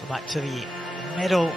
So back to the medal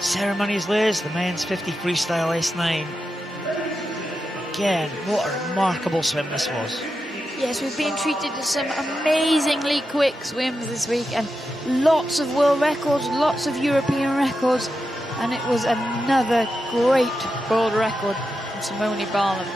ceremonies, Liz. The men's 50 freestyle S9. Again, what a remarkable swim this was. Yes, we've been treated to some amazingly quick swims this week and lots of world records, lots of European records, and it was another great world record from Simone Barlaam.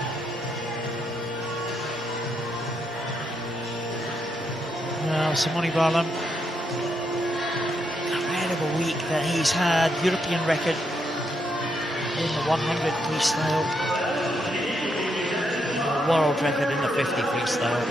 Well, Simone Barlaam, incredible week that he's had. European record in the 100 freestyle. World record in the 50 freestyle.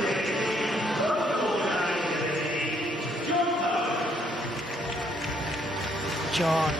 John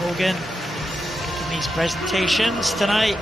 Hogan making these presentations tonight.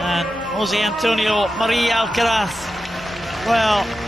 And Jose Antonio Mari Alcaraz. Well,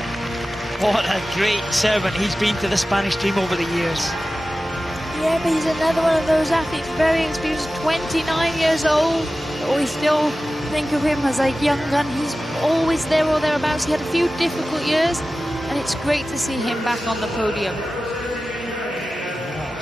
what a great servant he's been to the Spanish team over the years. Yeah, but he's another one of those athletes, very experienced, 29 years old. But we still think of him as a young gun. He's always there or thereabouts. He had a few difficult years, and it's great to see him back on the podium.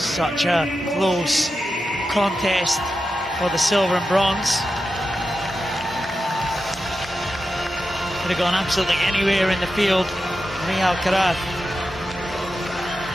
Such a close contest for the silver and bronze. Could have gone absolutely anywhere in the field. Mari Alcaraz,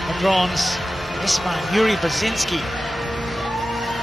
the bronze. This man, Iurii Bozhynskyi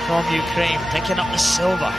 from Ukraine, picking up the silver.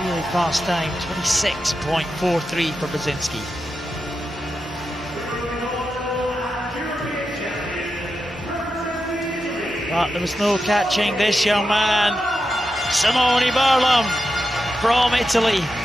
Really fast time, 26.43 for Bozhynskyi. But there was no catching this young man, Simone Barlaam from Italy.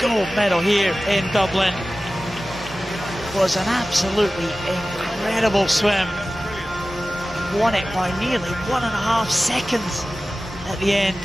Gold medal here in Dublin. Was an absolutely incredible swim. Won it by nearly one and a half seconds at the end.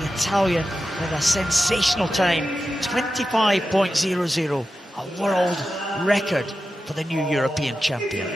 The Italian with a sensational time, 25.00, a world record for the new European champion.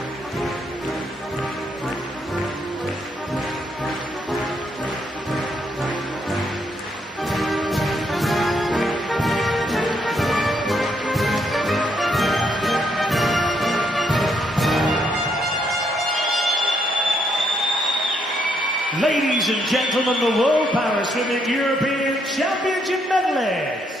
Ladies and gentlemen, the World Para Swimming European Championship medalists.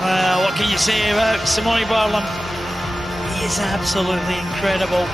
Well, what can you say about Simone Barlaam? He is absolutely incredible.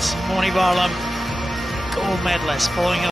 Simone Barlaam, gold medalist, following up.